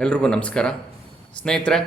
ಎಲ್ರಿಗೂ ನಮಸ್ಕಾರ. ಸ್ನೇಹಿತರೆ,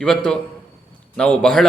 ಇವತ್ತು ನಾವು ಬಹಳ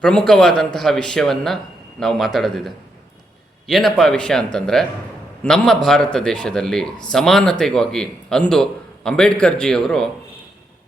ಪ್ರಮುಖವಾದಂತಹ ವಿಷಯವನ್ನು ನಾವು ಮಾತಾಡೋದಿದೆ. ಏನಪ್ಪ ವಿಷಯ ಅಂತಂದರೆ, ನಮ್ಮ ಭಾರತ ದೇಶದಲ್ಲಿ ಸಮಾನತೆಗಾಗಿ ಅಂದು ಅಂಬೇಡ್ಕರ್ಜಿಯವರು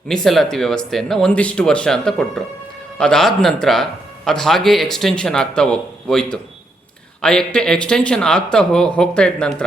ಮೀಸಲಾತಿ ವ್ಯವಸ್ಥೆಯನ್ನು ಒಂದಿಷ್ಟು ವರ್ಷ ಅಂತ ಕೊಟ್ಟರು ಅದಾದ ನಂತರ ಅದು ಹಾಗೆ ಎಕ್ಸ್ಟೆನ್ಷನ್ ಆಗ್ತಾ ಹೋಗ್, ಹೋಯಿತು. ಆ ಎಕ್ಟೆ ಎಕ್ಸ್ಟೆನ್ಷನ್ ಆಗ್ತಾ ಹೋಗ್ತಾ ಇದ್ದ ನಂತರ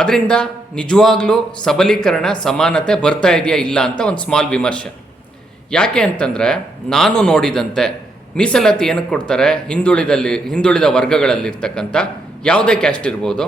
ಅದರಿಂದ ನಿಜವಾಗ್ಲೂ ಸಬಲೀಕರಣ, ಸಮಾನತೆ ಬರ್ತಾ ಇದೆಯಾ ಇಲ್ಲ ಅಂತ ಒಂದು ಸ್ಮಾಲ್ ವಿಮರ್ಶೆ. ಯಾಕೆ ಅಂತಂದರೆ ನಾನು ನೋಡಿದಂತೆ ಮೀಸಲಾತಿ ಏನಕ್ಕೆ ಕೊಡ್ತಾರೆ? ಹಿಂದುಳಿದಲ್ಲಿ, ಹಿಂದುಳಿದ ವರ್ಗಗಳಲ್ಲಿರ್ತಕ್ಕಂಥ ಯಾವುದೇ ಕ್ಯಾಸ್ಟ್ ಇರ್ಬೋದು,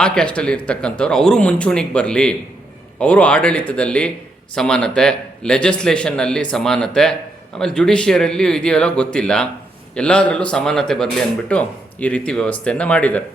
ಆ ಕ್ಯಾಸ್ಟಲ್ಲಿ ಇರ್ತಕ್ಕಂಥವ್ರು ಅವರು ಮುಂಚೂಣಿಗೆ ಬರಲಿ. ಅವರು ಆಡಳಿತದಲ್ಲಿ ಸಮಾನತೆ ಲೆಜಿಸ್ಲೇಷನ್ನಲ್ಲಿ ಸಮಾನತೆ, ಆಮೇಲೆ ಜುಡಿಷಿಯರಲ್ಲಿ ಇದೆಯಲ್ಲ ಗೊತ್ತಿಲ್ಲ. ಎಲ್ಲದರಲ್ಲೂ ಸಮಾನತೆ ಬರಲಿ ಅಂದ್ಬಿಟ್ಟು ಈ ರೀತಿ ವ್ಯವಸ್ಥೆಯನ್ನು ಮಾಡಿದ್ದಾರೆ.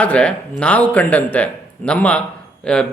ಆದರೆ ನಾವು ಕಂಡಂತೆ ನಮ್ಮ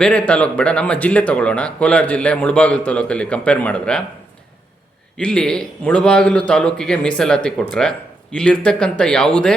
ಬೇರೆ ತಾಲೂಕು ಬೇಡ, ನಮ್ಮ ಜಿಲ್ಲೆ ತಗೊಳ್ಳೋಣ. ಕೋಲಾರ ಜಿಲ್ಲೆ, ಮುಳಬಾಗಿಲು ತಾಲೂಕಲ್ಲಿ ಕಂಪೇರ್ ಮಾಡಿದ್ರೆ, ಇಲ್ಲಿ ಮುಳಬಾಗಿಲು ತಾಲೂಕಿಗೆ ಮೀಸಲಾತಿ ಕೊಟ್ಟರೆ ಇಲ್ಲಿರ್ತಕ್ಕಂಥ ಯಾವುದೇ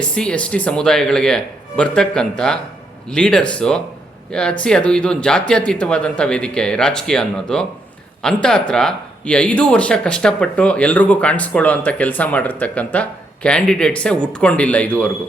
ಎಸ್ ಸಿ ಎಸ್ ಟಿ ಸಮುದಾಯಗಳಿಗೆ ಬರ್ತಕ್ಕಂಥ ಲೀಡರ್ಸು ಸಿ, ಅದು ಇದು ಒಂದು ಜಾತ್ಯತೀತವಾದಂಥ ವೇದಿಕೆ, ರಾಜಕೀಯ ಅನ್ನೋದು. ಅಂತ ಹತ್ರ ಈ ಐದು ವರ್ಷ ಕಷ್ಟಪಟ್ಟು ಎಲ್ರಿಗೂ ಕಾಣಿಸ್ಕೊಳ್ಳೋ ಅಂಥ ಕೆಲಸ ಮಾಡಿರ್ತಕ್ಕಂಥ ಕ್ಯಾಂಡಿಡೇಟ್ಸೇ ಉಟ್ಕೊಂಡಿಲ್ಲ ಇದುವರೆಗೂ.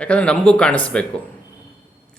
ಯಾಕಂದರೆ ನಮಗೂ ಕಾಣಿಸ್ಬೇಕು.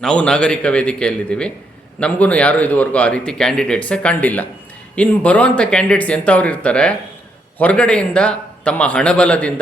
ನಾವು ನಾಗರಿಕ ವೇದಿಕೆಯಲ್ಲಿದ್ದೀವಿ. ನಮಗೂ ಯಾರೂ ಇದುವರೆಗೂ ಆ ರೀತಿ ಕ್ಯಾಂಡಿಡೇಟ್ಸೇ ಕಂಡಿಲ್ಲ. ಇನ್ನು ಬರುವಂಥ ಕ್ಯಾಂಡಿಡೇಟ್ಸ್ ಎಂಥವ್ರು ಇರ್ತಾರೆ? ಹೊರಗಡೆಯಿಂದ ತಮ್ಮ ಹಣಬಲದಿಂದ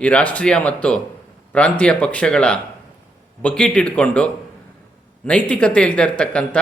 ಈ ರಾಷ್ಟ್ರೀಯ ಮತ್ತು ಪ್ರಾಂತೀಯ ಪಕ್ಷಗಳ ಬಕೀಟ್ ಇಟ್ಕೊಂಡು, ನೈತಿಕತೆ ಇಲ್ಲದೆ ಇರ್ತಕ್ಕಂಥ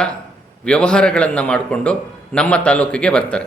ವ್ಯವಹಾರಗಳನ್ನು ಮಾಡಿಕೊಂಡು ನಮ್ಮ ತಾಲೂಕಿಗೆ ಬರ್ತಾರೆ.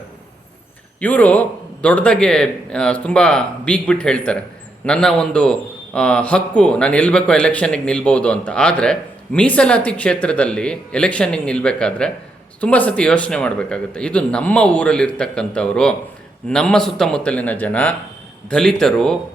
ಇವರು ದೊಡ್ಡದಾಗೆ ತುಂಬ ಬೀಗ್ಬಿಟ್ಟು ಹೇಳ್ತಾರೆ. ನನ್ನ ಒಂದು ಹಕ್ಕು, ನಾನು ಎಲ್ಲಿ ಬೇಕೋ ಎಲೆಕ್ಷನ್ನಿಗೆ ನಿಲ್ಬೋದು ಅಂತ. ಆದರೆ, ಮೀಸಲಾತಿ ಕ್ಷೇತ್ರದಲ್ಲಿ ಎಲೆಕ್ಷನ್ನಿಗೆ ನಿಲ್ಲಬೇಕಾದ್ರೆ ತುಂಬ ಸತಿ ಯೋಚನೆ ಮಾಡಬೇಕಾಗುತ್ತೆ. ಇದು ನಮ್ಮ ಊರಲ್ಲಿರ್ತಕ್ಕಂಥವರು, ನಮ್ಮ ಸುತ್ತಮುತ್ತಲಿನ ಜನ, ದಲಿತರು,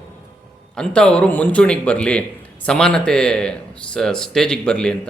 ಅಂಥವರು ಮುಂಚೂಣಿಗೆ ಬರಲಿ, ಸಮಾನತೆ ಸ್ಟೇಜಿಗೆ ಬರಲಿ ಅಂತ.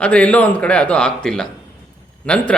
ಆದರೆ ಎಲ್ಲೋ ಒಂದು ಕಡೆ ಅದು ಆಗ್ತಿಲ್ಲ. ನಂತರ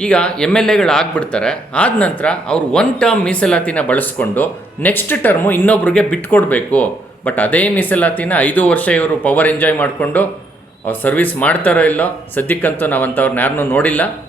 ಈಗ ಎಂ ಎಲ್ ಎಗಳು ಆಗ್ಬಿಡ್ತಾರೆ. ಆದ ನಂತರ ಅವ್ರು ಒನ್ ಟರ್ಮ್ ಮೀಸಲಾತಿನ ಬಳಸ್ಕೊಂಡು ನೆಕ್ಸ್ಟ್ ಟರ್ಮು ಇನ್ನೊಬ್ರಿಗೆ ಬಿಟ್ಕೊಡ್ಬೇಕು. ಬಟ್ ಅದೇ ಮೀಸಲಾತಿನ ಐದು ವರ್ಷ ಇವರು ಪವರ್ ಎಂಜಾಯ್ ಮಾಡಿಕೊಂಡು ಅವ್ರು ಸರ್ವಿಸ್ ಮಾಡ್ತಾರೋ ಇಲ್ಲೋ, ಸದ್ಯಕ್ಕಂತೂ ನಾವು ಅಂಥವ್ರನ್ನ ಯಾರನ್ನೂ ನೋಡಿಲ್ಲ.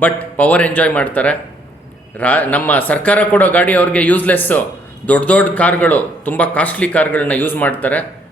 ಬಟ್ ಪವರ್ ಎಂಜಾಯ್ ಮಾಡ್ತಾರೆ. ರಾ, ನಮ್ಮ ಸರ್ಕಾರ ಕೊಡೋ ಗಾಡಿ ಅವ್ರಿಗೆ ಯೂಸ್ಲೆಸ್ಸು ದೊಡ್ಡ ದೊಡ್ಡ ಕಾರ್ಗಳು, ತುಂಬ ಕಾಸ್ಟ್ಲಿ ಕಾರ್ಗಳನ್ನ ಯೂಸ್ ಮಾಡ್ತಾರೆ.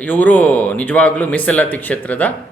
ಇವರು ನಿಜವಾಗ್ಲೂ ಮೀಸಲಾತಿ ಕ್ಷೇತ್ರದ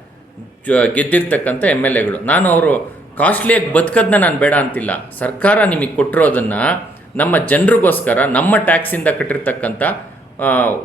ಜ- ಗೆದ್ದಿರ್ತಕ್ಕಂಥ ಎಂ ಎಲ್ ಎಗಳು. ನಾನು ಅವರು ಕಾಸ್ಟ್ಲಿಯಾಗಿ ಬದುಕೋದನ್ನ ನಾನು ಬೇಡ ಅಂತಿಲ್ಲ. ಸರ್ಕಾರ ನಿಮಗೆ ಕೊಟ್ಟಿರೋದನ್ನು ನಮ್ಮ ಜನರಿಗೋಸ್ಕರ, ನಮ್ಮ ಟ್ಯಾಕ್ಸಿಂದ ಕಟ್ಟಿರ್ತಕ್ಕಂಥ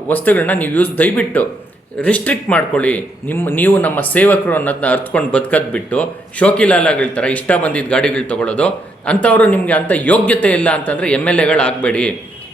ವಸ್ತುಗಳನ್ನ ನೀವು ಯೂಸ್ ದಯವಿಟ್ಟು ರಿಸ್ಟ್ರಿಕ್ಟ್ ಮಾಡ್ಕೊಳ್ಳಿ. ನಿಮ್ಮ, ನೀವು ನಮ್ಮ ಸೇವಕರು ಅನ್ನೋದನ್ನ ಅರ್ತ್ಕೊಂಡು ಬದುಕೋದು ಬಿಟ್ಟು ಶೋಕಿಲಾಲಾಗಳ ಥರ ಇಷ್ಟ ಬಂದಿದ್ದ ಗಾಡಿಗಳು ತೊಗೊಳ್ಳೋದು ಅಂಥವರು ನಿಮಗೆ ಅಂಥ ಯೋಗ್ಯತೆ ಇಲ್ಲ ಅಂತಂದರೆ ಎಂ ಎಲ್ ಎಗಳಾಗಬೇಡಿ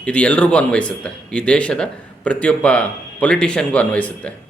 ಇದು ಎಲ್ರಿಗೂ ಅನ್ವಯಿಸುತ್ತೆ. ಈ ದೇಶದ ಪ್ರತಿಯೊಬ್ಬ ಪೊಲಿಟಿಷಿಯನ್ಗೂ ಅನ್ವಯಿಸುತ್ತೆ.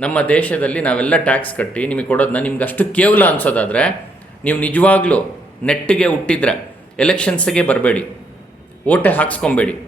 ನಮ್ಮ ದೇಶದಲ್ಲಿ ನಾವೆಲ್ಲ ಟ್ಯಾಕ್ಸ್ ಕಟ್ಟಿ ನಿಮಗೆ ಕೊಡೋದನ್ನ ನಿಮ್ಗೆ ಅಷ್ಟು ಕೇವಲ ಅನ್ಸೋದಾದರೆ, ನೀವು ನಿಜವಾಗ್ಲೂ ನೆಟ್ಟಿಗೆ ಹುಟ್ಟಿದ್ರೆ ಎಲೆಕ್ಷನ್ಸ್ಗೆ ಬರಬೇಡಿ. ಓಟೆ ಹಾಕ್ಸ್ಕೊಬೇಡಿ.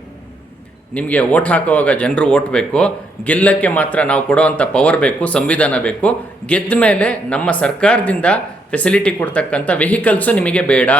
ನಿಮಗೆ ಓಟ್ ಹಾಕುವಾಗ ಜನರು ಓಟ್ ಬೇಕು, ಗೆಲ್ಲಕ್ಕೆ ಮಾತ್ರ ನಾವು ಕೊಡೋವಂಥ ಪವರ್ ಬೇಕು, ಸಂವಿಧಾನ ಬೇಕು. ಗೆದ್ದ ಮೇಲೆ ನಮ್ಮ ಸರ್ಕಾರದಿಂದ ಫೆಸಿಲಿಟಿ ಕೊಡ್ತಕ್ಕಂಥ ವೆಹಿಕಲ್ಸು ನಿಮಗೆ ಬೇಡ.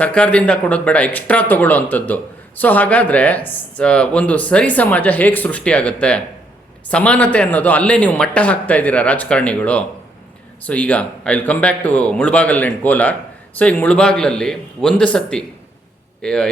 ಸರ್ಕಾರದಿಂದ ಕೊಡೋದು ಬೇಡ ಎಕ್ಸ್ಟ್ರಾ ತಗೊಳ್ಳೋ ಅಂಥದ್ದು ಸೊ ಹಾಗಾದರೆ ಒಂದು ಸರಿ ಸಮಾಜ ಹೇಗೆ ಸೃಷ್ಟಿಯಾಗುತ್ತೆ? ಸಮಾನತೆ ಅನ್ನೋದು ಅಲ್ಲೇ ನೀವು ಮಟ್ಟ ಹಾಕ್ತಾ ಇದ್ದೀರಾ ರಾಜಕಾರಣಿಗಳು? ಸೊ ಈಗ I will come back to Mulbagal and Kolar. So ಈಗ ಮುಳಬಾಗ್ಲಲ್ಲಿ ಒಂದು ಸತಿ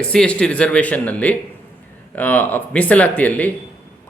ಎಸ್ ಸಿ, ಎಸ್ ಟಿ ರಿಸರ್ವೇಷನ್ನಲ್ಲಿ ಮೀಸಲಾತಿಯಲ್ಲಿ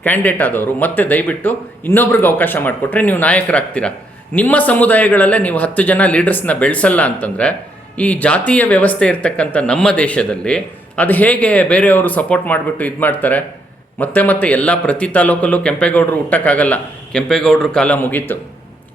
ಕ್ಯಾಂಡಿಡೇಟ್ ಆದವರು ಮತ್ತೆ ದಯವಿಟ್ಟು ಇನ್ನೊಬ್ರಿಗೆ ಅವಕಾಶ ಮಾಡಿಕೊಟ್ರೆ ನೀವು ನಾಯಕರಾಗ್ತೀರಾ? ನಿಮ್ಮ ಸಮುದಾಯಗಳಲ್ಲೇ ನೀವು ಹತ್ತು ಜನ ಲೀಡರ್ಸ್ನ ಬೆಳೆಸಲ್ಲ ಅಂತಂದರೆ, ಈ ಜಾತಿಯ ವ್ಯವಸ್ಥೆ ಇರ್ತಕ್ಕಂಥ ನಮ್ಮ ದೇಶದಲ್ಲಿ ಅದು ಹೇಗೆ ಬೇರೆಯವರು ಸಪೋರ್ಟ್ ಮಾಡಿಬಿಟ್ಟು ಇದು ಮಾಡ್ತಾರೆ? ಮತ್ತೆ ಮತ್ತೆ ಎಲ್ಲ ಪ್ರತಿ ತಾಲೂಕಲ್ಲೂ ಕೆಂಪೇಗೌಡರು ಹುಟ್ಟಕ್ಕಾಗಲ್ಲ. ಕೆಂಪೇಗೌಡರು ಕಾಲ ಮುಗೀತು.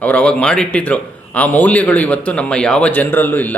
ಅವ್ರು ಅವಾಗ ಮಾಡಿಟ್ಟಿದ್ರು. ಆ ಮೌಲ್ಯಗಳು ಇವತ್ತು ನಮ್ಮ ಯಾವ ಜನರಲ್ಲೂ ಇಲ್ಲ.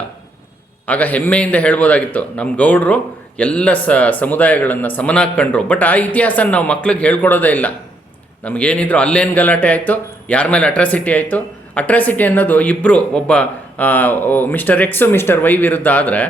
ಆಗ ಹೆಮ್ಮೆಯಿಂದ ಹೇಳ್ಬೋದಾಗಿತ್ತು. ನಮ್ಮ ಗೌಡರು ಎಲ್ಲ ಸ, ಸಮುದಾಯಗಳನ್ನು ಸಮನಾಗಿ ಕಂಡ್ರು ಬಟ್ ಆ ಇತಿಹಾಸ ನಾವು ಮಕ್ಳಿಗೆ ಹೇಳ್ಕೊಡೋದೇ ಇಲ್ಲ. ನಮಗೇನಿದ್ರು ಅಲ್ಲೇನು ಗಲಾಟೆ ಆಯಿತು, ಯಾರ ಮೇಲೆ ಅಟ್ರಾಸಿಟಿ ಆಯಿತು. ಅಟ್ರಾಸಿಟಿ ಅನ್ನೋದು ಇಬ್ಬರು ಒಬ್ಬ ಮಿಸ್ಟರ್ ಎಕ್ಸ್ ಮಿಸ್ಟರ್ ವೈ ವಿರುದ್ಧ ಆದರೆ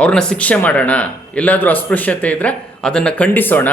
ಅವ್ರನ್ನ ಶಿಕ್ಷೆ ಮಾಡೋಣ. ಎಲ್ಲಾದರೂ ಅಸ್ಪೃಶ್ಯತೆ ಇದ್ದರೆ ಅದನ್ನು ಖಂಡಿಸೋಣ.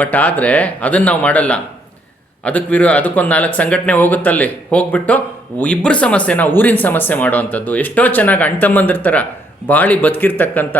ಬಟ್ ಆದರೆ ಅದನ್ನು ನಾವು ಮಾಡಲ್ಲ. ಅದಕ್ಕೆ ವಿರು, ಅದಕ್ಕೊಂದು ನಾಲ್ಕು ಸಂಘಟನೆ ಹೋಗುತ್ತಲ್ಲಿ. ಹೋಗ್ಬಿಟ್ಟು ಇಬ್ಬರು ಸಮಸ್ಯೆನ ಊರಿನ ಸಮಸ್ಯೆ ಮಾಡುವಂಥದ್ದು ಎಷ್ಟೋ ಚೆನ್ನಾಗಿ ಅಣ್ತಮ್ಮಂದಿರ್ತಾರ ಬಾಳಿ ಬದುಕಿರ್ತಕ್ಕಂಥ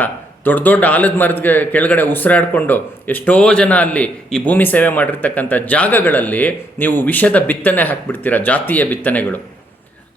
ದೊಡ್ಡ ದೊಡ್ಡ ಆಲದ ಮರದ ಕೆಳಗಡೆ ಉಸಿರಾಡಿಕೊಂಡು ಎಷ್ಟೋ ಜನ ಅಲ್ಲಿ ಈ ಭೂಮಿ ಸೇವೆ ಮಾಡಿರ್ತಕ್ಕಂಥ ಜಾಗಗಳಲ್ಲಿ ನೀವು ವಿಷದ ಬಿತ್ತನೆ ಹಾಕ್ಬಿಡ್ತೀರ, ಜಾತಿಯ ಬಿತ್ತನೆಗಳು.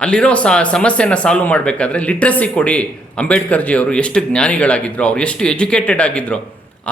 ಅಲ್ಲಿರೋ ಸಾ, ಸಮಸ್ಯೆನ ಸಾಲ್ವ್ ಮಾಡಬೇಕಾದ್ರೆ ಲಿಟ್ರಸಿ ಕೊಡಿ. ಅಂಬೇಡ್ಕರ್ಜಿ ಅವರು ಎಷ್ಟು ಜ್ಞಾನಿಗಳಾಗಿದ್ರು, ಅವ್ರು ಎಷ್ಟು ಎಜುಕೇಟೆಡ್ ಆಗಿದ್ರು.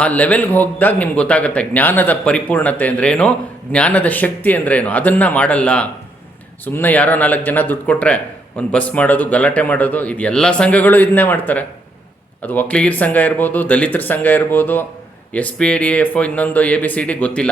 ಆ ಲೆವೆಲ್ಗೆ ಹೋಗಿದಾಗ ನಿಮ್ಗೆ ಗೊತ್ತಾಗುತ್ತೆ ಜ್ಞಾನದ ಪರಿಪೂರ್ಣತೆ ಅಂದ್ರೇನು ಜ್ಞಾನದ ಶಕ್ತಿ ಅಂದ್ರೇನು ಅದನ್ನು ಮಾಡಲ್ಲ. ಸುಮ್ಮನೆ ಯಾರೋ ನಾಲ್ಕು ಜನ ದುಡ್ಡು ಕೊಟ್ಟರೆ ಒಂದು ಬಸ್ ಮಾಡೋದು, ಗಲಾಟೆ ಮಾಡೋದು, ಇದು ಎಲ್ಲ ಸಂಘಗಳು ಇದನ್ನೇ ಮಾಡ್ತಾರೆ. ಅದು ಒಕ್ಲಿಗಿರ್ ಸಂಘ ಇರ್ಬೋದು, ದಲಿತರ ಸಂಘ ಇರ್ಬೋದು, S P A D, F ಇನ್ನೊಂದು ಎ ಬಿ ಸಿ ಡಿ ಗೊತ್ತಿಲ್ಲ.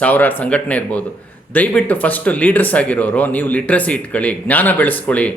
ಸಾವಿರಾರು ಸಂಘಟನೆ ಇರ್ಬೋದು. ದಯವಿಟ್ಟು ಫಸ್ಟ್ ಲೀಡರ್ಸ್ ಆಗಿರೋರು, ನೀವು ಲಿಟ್ರಸಿ ಇಟ್ಕೊಳ್ಳಿ, ಜ್ಞಾನ ಬೆಳೆಸ್ಕೊಳ್ಳಿ.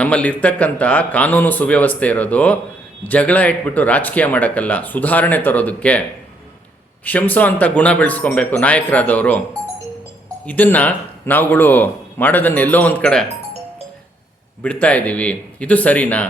ನಮ್ಮಲ್ಲಿ ಇರ್ತಕ್ಕಂಥ ಕಾನೂನು ಸುವ್ಯವಸ್ಥೆ ಇರೋದು, ಜಗಳ ಇಟ್ಬಿಟ್ಟು ರಾಜಕೀಯ ಮಾಡೋಕ್ಕಲ್ಲ, ಸುಧಾರಣೆ ತರೋದಕ್ಕೆ. ಕ್ಷಮಿಸೋ ಅಂತ ಗುಣ ಬೆಳೆಸ್ಕೊಬೇಕು ನಾಯಕರಾದವರು. ಇದನ್ನು ನಾವುಗಳು ಮಾಡೋದನ್ನು ಎಲ್ಲೋ ಒಂದು ಕಡೆ ಬಿಡ್ತಾ ಇದ್ದೀವಿ ಇದು ಸರಿನಾ?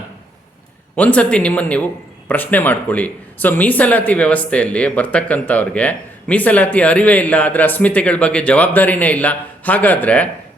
ಒಂದು ಸತಿ ನಿಮ್ಮನ್ನು ನೀವು ಪ್ರಶ್ನೆ ಮಾಡ್ಕೊಳ್ಳಿ. ಸೊ ಮೀಸಲಾತಿ ವ್ಯವಸ್ಥೆಯಲ್ಲಿ ಬರ್ತಕ್ಕಂಥವ್ರಿಗೆ ಮೀಸಲಾತಿ ಅರಿವೇ ಇಲ್ಲ ಅದರ ಅಸ್ಮಿತೆಗಳ ಬಗ್ಗೆ ಜವಾಬ್ದಾರಿನೇ ಇಲ್ಲ. ಹಾಗಾದರೆ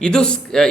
ಇದು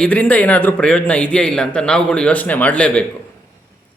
ಇದರಿಂದ ಏನಾದರೂ ಪ್ರಯೋಜನ ಇದೆಯಾ ಇಲ್ಲ ಅಂತ ನಾವುಗಳು ಯೋಚನೆ ಮಾಡಲೇಬೇಕು.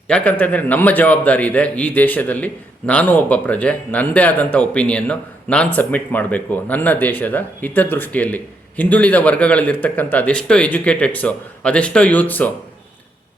ಯಾಕಂತಂದರೆ ನಮ್ಮ ಜವಾಬ್ದಾರಿ ಇದೆ ಈ ದೇಶದಲ್ಲಿ. ನಾನು ಒಬ್ಬ ಪ್ರಜೆ ನನ್ನದೇ ಆದಂಥ ಒಪಿನಿಯನ್ನು ನಾನು ಸಬ್ಮಿಟ್ ಮಾಡಬೇಕು. ನನ್ನ ದೇಶದ ಹಿತದೃಷ್ಟಿಯಲ್ಲಿ, ಹಿಂದುಳಿದ ವರ್ಗಗಳಲ್ಲಿರ್ತಕ್ಕಂಥ ಅದೆಷ್ಟೋ ಎಜುಕೇಟೆಡ್ಸು, ಅದೆಷ್ಟೋ ಯೂತ್ಸು,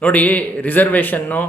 ನೋಡಿ, ರಿಸರ್ವೇಷನ್ನು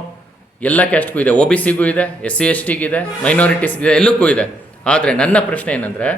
ಎಲ್ಲ ಕ್ಯಾಸ್ಟ್ಗೂ ಇದೆ. ಒ ಬಿ ಸಿಗೂ ಇದೆ ಎಸ್ ಸಿ ಎಸ್ ಟಿಗಿದೆ ಮೈನಾರಿಟೀಸ್ಗಿದೆ ಎಲ್ಲಕ್ಕೂ ಇದೆ. ಆದರೆ ನನ್ನ ಪ್ರಶ್ನೆ ಏನಂದರೆ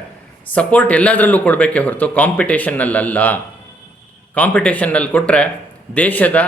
ಸಪೋರ್ಟ್ ಎಲ್ಲದರಲ್ಲೂ ಕೊಡಬೇಕೇ ಹೊರತು ಕಾಂಪಿಟೇಷನ್ನಲ್ಲ ಕಾಂಪಿಟೇಷನ್ನಲ್ಲಿ ಕೊಟ್ಟರೆ ದೇಶದ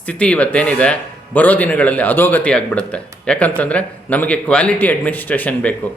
ಸ್ಥಿತಿ ಇವತ್ತೇನಿದೆ, ಬರೋ ದಿನಗಳಲ್ಲಿ ಅಧೋಗತಿ ಆಗಿಬಿಡುತ್ತೆ. ಯಾಕಂತಂದರೆ ನಮಗೆ ಕ್ವಾಲಿಟಿ ಅಡ್ಮಿನಿಸ್ಟ್ರೇಷನ್ ಬೇಕು.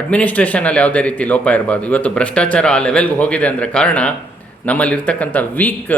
ಅಡ್ಮಿನಿಸ್ಟ್ರೇಷನಲ್ಲಿ ಯಾವುದೇ ರೀತಿ ಲೋಪ ಇರಬಾರ್ದು. ಇವತ್ತು ಭ್ರಷ್ಟಾಚಾರ ಆ ಲೆವೆಲ್ಗೆ ಹೋಗಿದೆ ಅಂದರೆ ಕಾರಣ ನಮ್ಮಲ್ಲಿರ್ತಕ್ಕಂಥ ವೀಕ್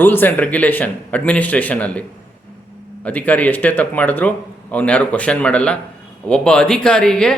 ರೂಲ್ಸ್ ಆ್ಯಂಡ್ ರೆಗ್ಯುಲೇಷನ್ ಅಡ್ಮಿನಿಸ್ಟ್ರೇಷನಲ್ಲಿ ಅಧಿಕಾರಿ ಎಷ್ಟೇ ತಪ್ಪು ಮಾಡಿದ್ರು ಅವ್ನು ಯಾರು ಕ್ವಶನ್ ಮಾಡಲ್ಲ. ಒಬ್ಬ ಅಧಿಕಾರಿಗೆ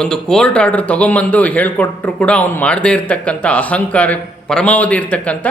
ಒಂದು ಕೋರ್ಟ್ ಆರ್ಡರ್ ತೊಗೊಂಬಂದು ಹೇಳ್ಕೊಟ್ರು ಕೂಡ ಅವ್ನು ಮಾಡದೇ ಇರತಕ್ಕಂಥ ಅಹಂಕಾರ, ಪರಮಾವಧಿ ಇರತಕ್ಕಂಥ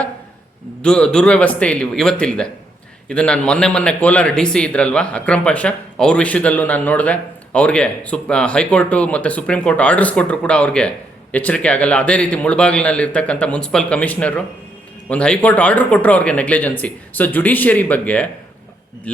ದು, ದುರ್ವ್ಯವಸ್ಥೆ ಇಲ್ಲಿ ಇವತ್ತಿಲ್ಲದೆ ಇದು ನಾನು ಮೊನ್ನೆ ಮೊನ್ನೆ ಕೋಲಾರ ಡಿ ಸಿ ಇದ್ರಲ್ವಾ ಅಕ್ರಮ್ ಪಾಷ, ಅವ್ರ ವಿಷಯದಲ್ಲೂ ನಾನು ನೋಡಿದೆ. ಅವ್ರಿಗೆ ಸುಪ್ ಹೈಕೋರ್ಟು ಮತ್ತು ಸುಪ್ರೀಂ ಕೋರ್ಟ್ ಆರ್ಡರ್ಸ್ ಕೊಟ್ಟರು ಕೂಡ ಅವ್ರಿಗೆ ಎಚ್ಚರಿಕೆ ಆಗಲ್ಲ. ಅದೇ ರೀತಿ ಮುಳಬಾಗಿಲಿನಲ್ಲಿ ಇರ್ತಕ್ಕಂಥ ಮುನ್ಸಿಪಲ್ ಕಮಿಷನರು, ಒಂದು ಹೈಕೋರ್ಟ್ ಆರ್ಡರ್ ಕೊಟ್ಟರು ಅವ್ರಿಗೆ ನೆಗ್ಲಿಜೆನ್ಸಿ ಸೊ ಜುಡಿಷಿಯರಿ ಬಗ್ಗೆ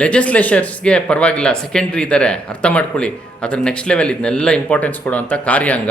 ಲೆಜಿಸ್ಲೇಷರ್ಸ್ಗೆ ಪರವಾಗಿಲ್ಲ ಸೆಕೆಂಡ್ರಿ ಇದ್ದಾರೆ ಅರ್ಥ ಮಾಡ್ಕೊಳ್ಳಿ. ಅದ್ರ ನೆಕ್ಸ್ಟ್ ಲೆವೆಲ್ ಇದನ್ನೆಲ್ಲ ಇಂಪಾರ್ಟೆನ್ಸ್ ಕೊಡುವಂಥ ಕಾರ್ಯಾಂಗ.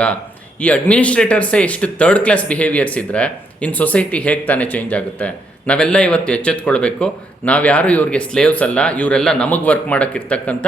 ಈ ಅಡ್ಮಿನಿಸ್ಟ್ರೇಟರ್ಸೇ ಇಷ್ಟು ತರ್ಡ್ ಕ್ಲಾಸ್ ಬಿಹೇವಿಯರ್ಸ್ ಇದ್ದರೆ ಇನ್ ಸೊಸೈಟಿ ಹೇಗೆ ತಾನೇ ಚೇಂಜ್ ಆಗುತ್ತೆ? ನಾವೆಲ್ಲ ಇವತ್ತು ಎಚ್ಚೆತ್ಕೊಳ್ಬೇಕು. ನಾವ್ಯಾರು ಇವ್ರಿಗೆ ಸ್ಲೇವ್ಸ್ ಅಲ್ಲ, ಇವರೆಲ್ಲ ನಮಗೆ ವರ್ಕ್ ಮಾಡೋಕ್ಕಿರ್ತಕ್ಕಂಥ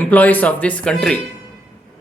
ಎಂಪ್ಲಾಯೀಸ್ ಆಫ್ ದಿಸ್ ಕಂಟ್ರಿ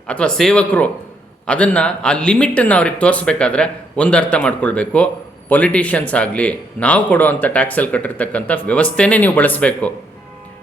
ಅಥವಾ ಸೇವಕರು. ಅದನ್ನು ಆ ಲಿಮಿಟನ್ನು ಅವ್ರಿಗೆ ತೋರಿಸ್ಬೇಕಾದ್ರೆ ಒಂದು ಅರ್ಥ ಮಾಡ್ಕೊಳ್ಬೇಕು. ಪೊಲಿಟಿಷಿಯನ್ಸ್ ಆಗಲಿ, ನಾವು ಕೊಡುವಂಥ ಟ್ಯಾಕ್ಸಲ್ಲಿ ಕಟ್ಟಿರ್ತಕ್ಕಂಥ ವ್ಯವಸ್ಥೆನೇ ನೀವು ಬಳಸಬೇಕು.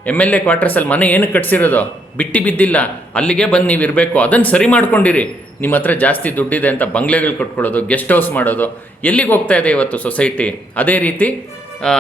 ಎಂ ಎಲ್ ಎ ಕ್ವಾರ್ಟರ್ಸಲ್ಲಿ ಮನೆ ಏನು ಕಟ್ಸಿರೋದು? ಬಿಟ್ಟಿ ಬಿದ್ದಿಲ್ಲ. ಅಲ್ಲಿಗೆ ಬಂದು ನೀವು ಇರಬೇಕು. ಅದನ್ನು ಸರಿ ಮಾಡ್ಕೊಂಡಿರಿ. ನಿಮ್ಮ ಹತ್ರ ಜಾಸ್ತಿ ದುಡ್ಡಿದೆ ಅಂತ ಬಂಗ್ಲೆಗಳು ಕಟ್ಕೊಳ್ಳೋದು, ಗೆಸ್ಟ್ ಹೌಸ್ ಮಾಡೋದು. ಎಲ್ಲಿಗೆ ಹೋಗ್ತಾ ಇದೆ ಇವತ್ತು ಸೊಸೈಟಿ? ಅದೇ ರೀತಿ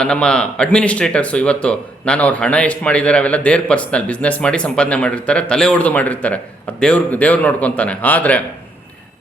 ನಮ್ಮ ಅಡ್ಮಿನಿಸ್ಟ್ರೇಟರ್ಸು ಇವತ್ತು ನಾನು ಅವ್ರು ಹಣ ಎಷ್ಟು ಮಾಡಿದ್ದಾರೆ ಅವೆಲ್ಲ ದೇವ್ರ ಪರ್ಸ್ನಲ್ ಬಿಸ್ನೆಸ್ ಮಾಡಿ ಸಂಪಾದನೆ ಮಾಡಿರ್ತಾರೆ, ತಲೆ ಹೊಡೆದು ಮಾಡಿರ್ತಾರೆ. ಅದು ದೇವ್ರ, ದೇವ್ರು ನೋಡ್ಕೊತಾನೆ. ಆದರೆ,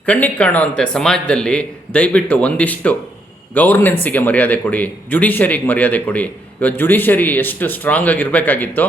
ಕಣ್ಣಿಗೆ ಕಾಣುವಂತೆ ಸಮಾಜದಲ್ಲಿ ದಯವಿಟ್ಟು ಒಂದಿಷ್ಟು ಗೌರ್ನೆನ್ಸಿಗೆ ಮರ್ಯಾದೆ ಕೊಡಿ ಜುಡಿಷರಿಗೆ ಮರ್ಯಾದೆ ಕೊಡಿ. ಇವತ್ತು ಜುಡಿಷರಿ ಎಷ್ಟು ಸ್ಟ್ರಾಂಗ್ ಆಗಿರಬೇಕಾಗಿತ್ತು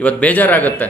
ಇವತ್ತು ಬೇಜಾರಾಗುತ್ತೆ.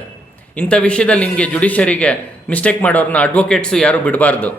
ಇಂಥ ವಿಷಯದಲ್ಲಿ ನಿಮಗೆ ಜುಡಿಷರಿಗೆ ಮಿಸ್ಟೇಕ್ ಮಾಡೋರನ್ನ ಅಡ್ವೊಕೇಟ್ಸು ಯಾರು ಬಿಡಬಾರ್ದು.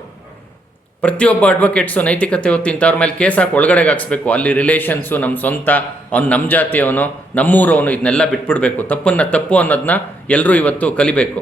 ಪ್ರತಿಯೊಬ್ಬ ಅಡ್ವೊಕೇಟ್ಸು ನೈತಿಕತೆ ಹೊತ್ತು ಇಂಥವ್ರ ಮೇಲೆ ಕೇಸ್ ಹಾಕಿ ಒಳಗಡೆಗೆ ಹಾಕ್ಸ್ಬೇಕು. ಅಲ್ಲಿ ರಿಲೇಷನ್ಸು ನಮ್ಮ ಸ್ವಂತ, ಅವ್ನು ನಮ್ಮ ಜಾತಿಯವನು ನಮ್ಮೂರವನು ಇದನ್ನೆಲ್ಲ ಬಿಟ್ಬಿಡಬೇಕು. ತಪ್ಪನ್ನು ತಪ್ಪು ಅನ್ನೋದನ್ನ ಎಲ್ಲರೂ ಇವತ್ತು ಕಲಿಬೇಕು.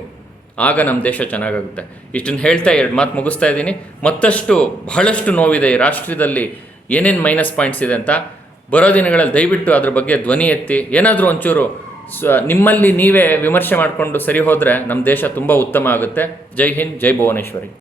ಆಗ ನಮ್ಮ ದೇಶ ಚೆನ್ನಾಗಾಗುತ್ತೆ. ಇಷ್ಟನ್ನು ಹೇಳ್ತಾ ಎರಡು ಮಾತು ಮುಗಿಸ್ತಾ ಇದ್ದೀನಿ. ಮತ್ತಷ್ಟು ಬಹಳಷ್ಟು ನೋವಿದೆ ಈ ರಾಷ್ಟ್ರದಲ್ಲಿ ಏನೇನು ಮೈನಸ್ ಪಾಯಿಂಟ್ಸ್ ಇದೆ ಅಂತ. ಬರೋ ದಿನಗಳಲ್ಲಿ ದಯವಿಟ್ಟು ಅದ್ರ ಬಗ್ಗೆ ಧ್ವನಿ ಎತ್ತಿ. ಏನಾದರೂ ಒಂಚೂರು ಸ, ನಿಮ್ಮಲ್ಲಿ ನೀವೇ ವಿಮರ್ಶೆ ಮಾಡಿಕೊಂಡು ಸರಿ ಹೋದರೆ ನಮ್ಮ ದೇಶ ತುಂಬ ಉತ್ತಮ ಆಗುತ್ತೆ. ಜೈ ಹಿಂದ್, ಜೈ ಭುವನೇಶ್ವರಿ.